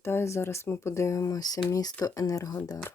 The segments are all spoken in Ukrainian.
вітаю. Зараз ми подивимося місто Енергодар.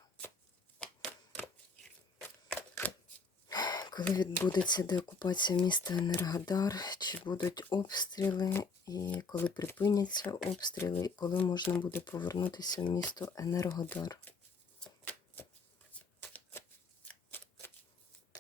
Коли відбудеться деокупація міста Енергодар, чи будуть обстріли, і коли припиняться обстріли, і коли можна буде повернутися в місто Енергодар.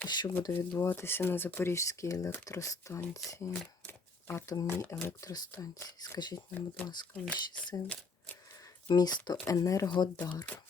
Що буде відбуватися на Запорізькій електростанції, атомній електростанції? Скажіть нам, будь ласка, вищі сили. Місто Енергодар.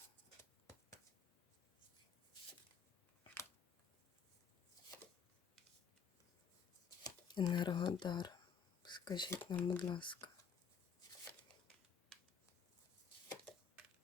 Енергодар. Скажіть нам, будь ласка.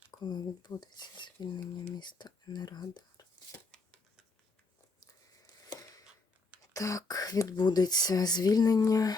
Коли відбудеться звільнення міста Енергодар? Так, відбудеться звільнення.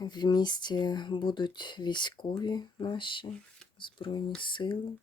В місті будуть військові наші Збройні сили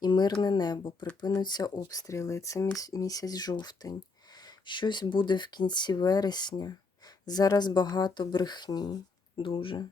і мирне небо. Припинуться обстріли. Це місяць жовтень. Щось буде в кінці вересня. Зараз багато брехні. Дуже.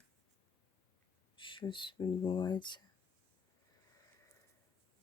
Щось відбувається.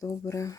Добре.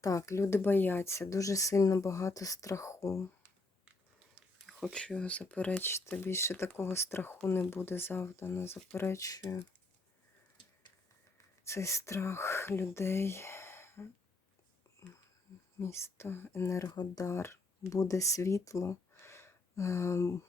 Так, люди бояться, дуже сильно багато страху. Хочу його заперечити. Більше такого страху не буде завдано. Заперечую цей страх людей. Місто Енергодар. Буде світло. Ем,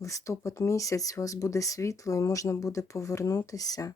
Листопад місяць у вас буде світло і можна буде повернутися.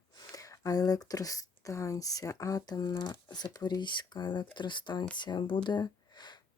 А електростанція, атомна Запорізька електростанція буде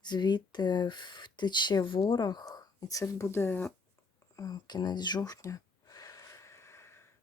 звідти втече ворог, і це буде е, кінець жовтня.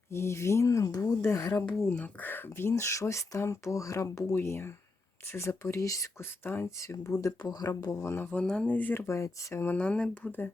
І він буде грабунок, він щось там пограбує. Це Запорізьку станцію буде пограбована. Вона не зірветься, вона не буде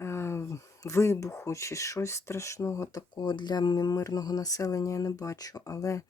е, вибуху чи щось страшного такого для мирного населення я не бачу. Але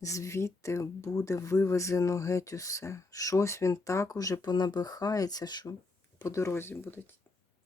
звідти буде вивезено геть усе. Щось він так уже понабихається, що по дорозі будуть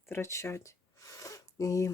втрачати. І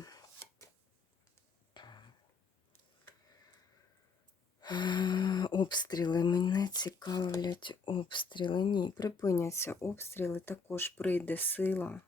Обстріли мене цікавлять обстріли. Ні, припиняться обстріли. Також прийде сила,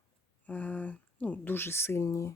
е, ну, дуже сильний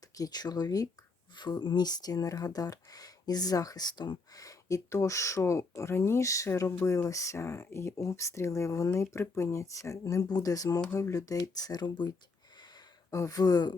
такий чоловік в місті Енергодар із захистом. І то, що раніше робилося, і обстріли, вони припиняться. Не буде змоги в людей це робити. Е, В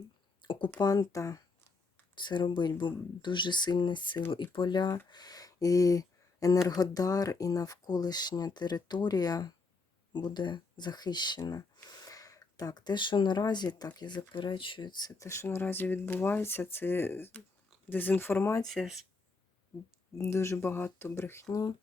окупанта це робить, бо дуже сильна сила. І поля, і Енергодар, і навколишня територія буде захищена. Так, те, що наразі, так, я заперечую, це те, що наразі відбувається, це дезінформація, дуже багато брехні.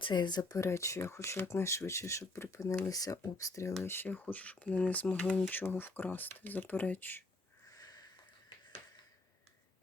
Це я заперечую. Я хочу якнайшвидше, щоб припинилися обстріли. Ще хочу, щоб вони не змогли нічого вкрасти. Заперечую.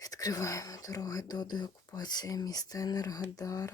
Відкриваємо дороги до деокупації міста Енергодар.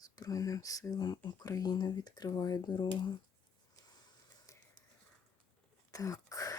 Збройним силам України відкриває дорогу. Так.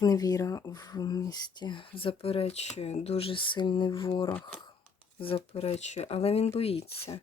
Зневіра в місті заперечує. Дуже сильний ворог заперечує, але він боїться.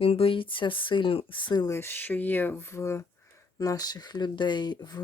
Він боїться сил, сили, що є в наших людей, в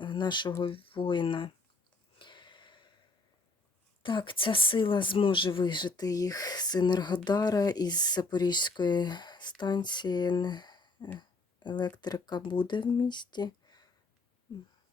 нашого воїна. Так, ця сила зможе вижити їх з Енергодара із Запорізької станції. Е, Електрика буде в місті.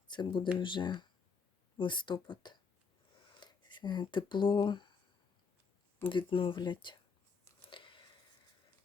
Це буде вже листопад. Е, Тепло відновлять.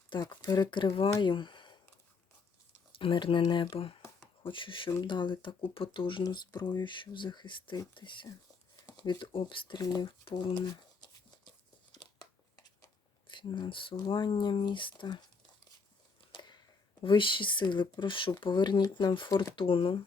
Так, перекриваю мирне небо. Хочу, щоб дали таку потужну зброю, щоб захиститися від обстрілів повне фінансування міста. Вищі сили, прошу, поверніть нам фортуну,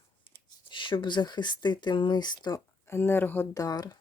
щоб захистити місто Енергодар.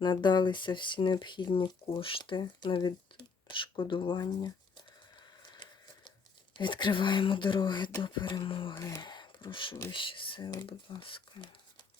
Надалися всі необхідні кошти на відшкодування. Відкриваємо дороги до перемоги. Прошу вищі сили, будь ласка.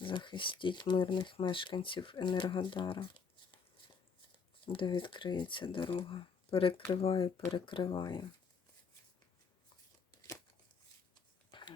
Захистіть мирних мешканців Енергодара, де відкриється дорога. Перекриваю, перекриваю.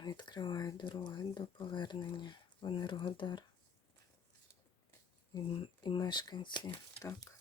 Відкриваю дороги до повернення в Енергодар. І, мешканці, так.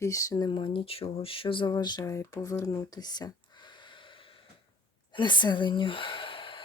Більше нема нічого, що заважає повернутися населенню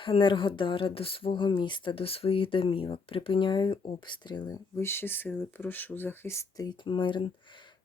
Енергодара до свого міста, до своїх домівок. Припиняю обстріли. Вищі сили, прошу, захистить мирне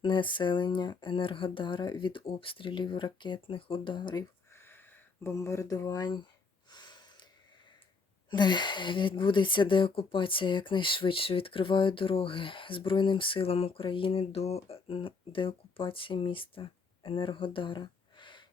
населення Енергодара від обстрілів, ракетних ударів, бомбардувань. Де відбудеться деокупація якнайшвидше. Відкриваю дороги Збройним силам України до деокупації міста Енергодара.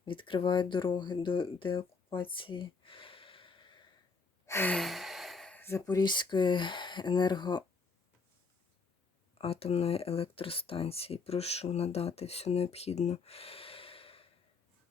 Відкриваю дороги до деокупації Запорізької енергоатомної електростанції. Прошу надати всю необхідну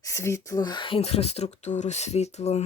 світло, інфраструктуру, світло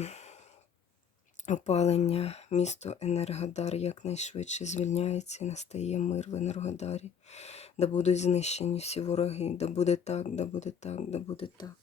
опалення, місто Енергодар якнайшвидше звільняється настає мир в Енергодарі, де будуть знищені всі вороги, да буде так, да буде так, да буде так.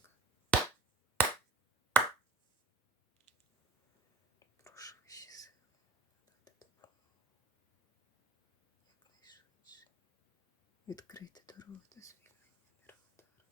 Відкрити дорогу до звільнення Енергодара.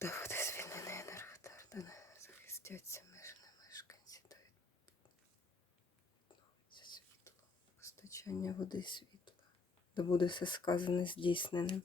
Да буде звільнений Енергодар, да не захистяться мирні мешканці, да відновиться світло, постачання води світла, да буде все сказане здійсненим.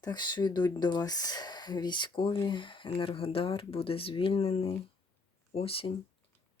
Так що йдуть до вас військові, Енергодар буде звільнений, осінь.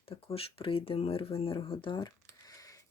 Також прийде мир в Енергодар.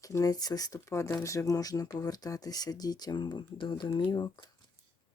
Кінець листопада вже можна повертатися дітям до домівок.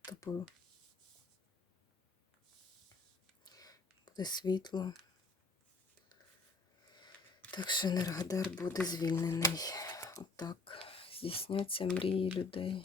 Тобто буде світло. Так що Енергодар буде звільнений. Отак здійсняться мрії людей.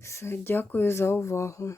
Все, дякую за увагу.